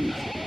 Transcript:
Amen.